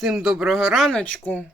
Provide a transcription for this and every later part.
Всім доброго раночку.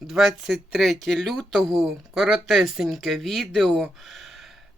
23 лютого, коротесеньке відео,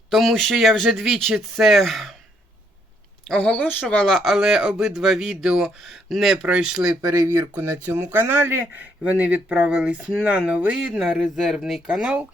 тому що я вже двічі це оголошувала, але обидва відео не пройшли перевірку на цьому каналі. Вони відправились на новий, на резервний канал.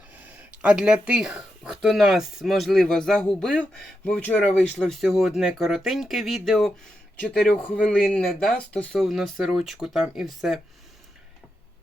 А для тих, хто нас, можливо, загубив, бо вчора вийшло всього одне коротеньке відео, 4-хвилинне, да, стосовно сирочку там і все.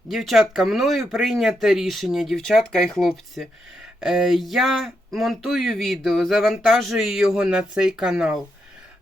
Дівчатка, мною прийнято рішення, дівчатка і хлопці. Е, я монтую відео, завантажую його на цей канал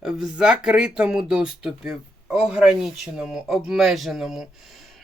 в закритому доступі, ограниченому, обмеженому.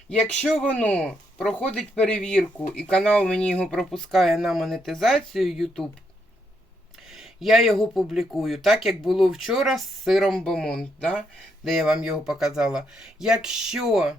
Якщо воно проходить перевірку і канал мені його пропускає на монетизацію YouTube, я його публікую, так як було вчора з сиром Бомонт, да? де я вам його показала. Якщо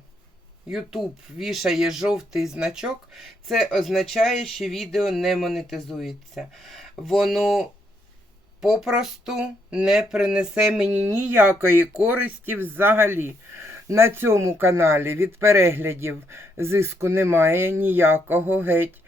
YouTube вішає жовтий значок, це означає, що відео не монетизується. Воно попросту не принесе мені ніякої користі взагалі. На цьому каналі від переглядів зиску немає ніякого геть.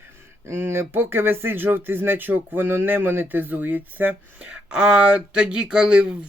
Поки висить жовтий значок, воно не монетизується. А тоді, коли в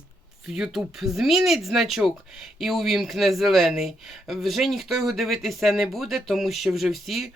YouTube змінить значок і увімкне зелений, вже ніхто його дивитися не буде, тому що вже всі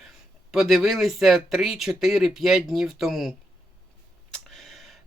подивилися 3, 4, 5 днів тому.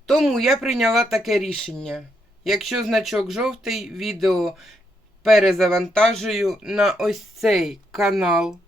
Тому я прийняла таке рішення. Якщо значок жовтий, відео перезавантажую на ось цей канал.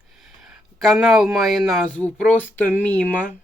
Канал має назву Просто Міма.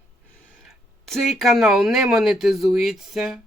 Цей канал не монетизується.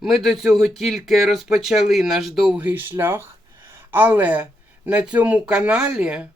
Ми до цього тільки розпочали наш довгий шлях. Але на цьому каналі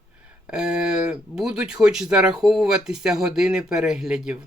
е, будуть хоч зараховуватися години переглядів.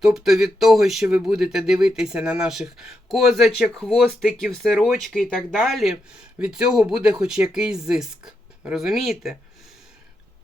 Тобто від того, що ви будете дивитися на наших козачок, хвостиків, сирочки і так далі, від цього буде хоч якийсь зиск. Розумієте?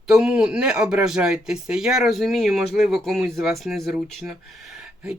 Тому не ображайтеся. Я розумію, можливо, комусь з вас незручно.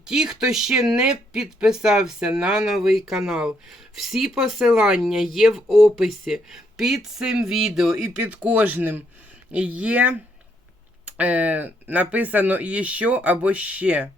Ті, хто ще не підписався на новий канал, всі посилання є в описі під цим відео і під кожним є е, написано «Ще» або ще.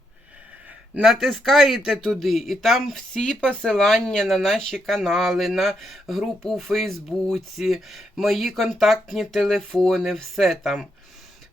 Натискаєте туди, і там всі посилання на наші канали, на групу у Фейсбуці, мої контактні телефони, все там.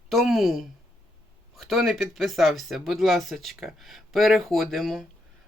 Тому, хто не підписався, будь ласочка, переходимо.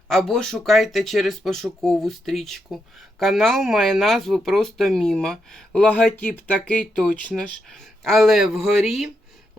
Або шукайте через пошукову стрічку. Канал має назву просто Міма. Логотип такий точно ж. Але вгорі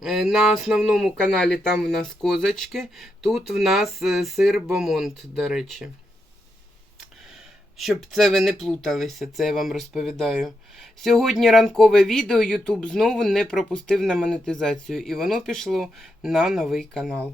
на основному каналі там в нас козочки. Тут в нас е, сир Бомонт, до речі. Щоб це ви не плуталися, це я вам розповідаю. Сьогодні ранкове відео YouTube знову не пропустив на монетизацію, і воно пішло на новий канал.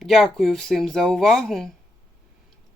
Дякую всім за увагу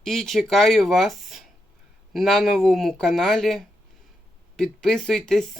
і чекаю вас на новому каналі. Підписуйтесь.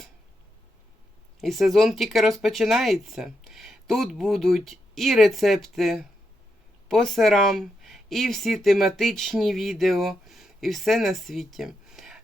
І сезон тільки розпочинається. Тут будуть і рецепти по сирам, і всі тематичні відео, і все на світі.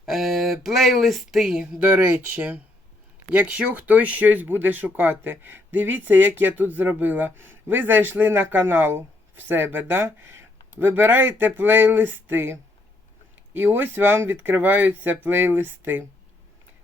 Е, плейлисти, до речі, якщо хтось щось буде шукати, дивіться, як я тут зробила. Ви зайшли на канал в себе, да? вибираєте плейлисти. І ось вам відкриваються плейлисти.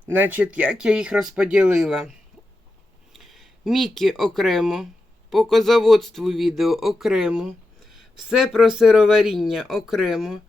Значить, як я їх розподілила? Мікі окремо, по козаводству відео окремо, все про сироваріння окремо.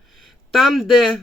Там, де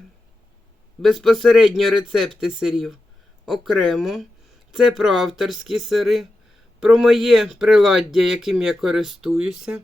безпосередньо рецепти сирів окремо. Це про авторські сири, про моє приладдя, яким я користуюся.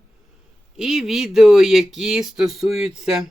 І відео, які стосуються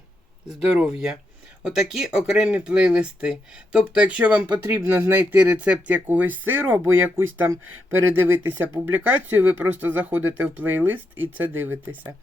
здоров'я. Отакі окремі плейлисти. Тобто, якщо вам потрібно знайти рецепт якогось сиру або якусь там передивитися публікацію, ви просто заходите в плейлист і це дивитеся.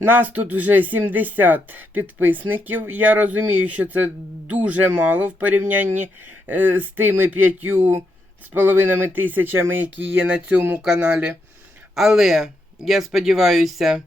Нас тут вже 70 підписників. Я розумію, що це дуже мало в порівнянні е, з тими п'ятью з половинами тисячами, які є на цьому каналі. Але я сподіваюся,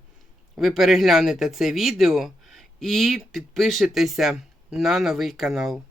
ви переглянете це відео і підпишетеся на новий канал.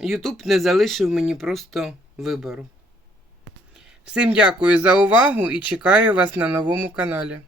Ютуб не залишив мені просто вибору. Всім дякую за увагу і чекаю вас на новому каналі.